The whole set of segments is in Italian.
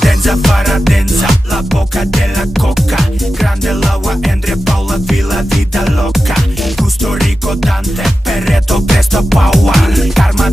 Denza farà denza, la bocca della cocca. Grande Laura Andre Paula Villa vita loca. Gusto Rico Dante Perreto Presto Power Karma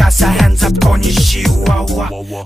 casa, hands up con i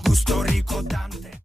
Gusto rico Dante.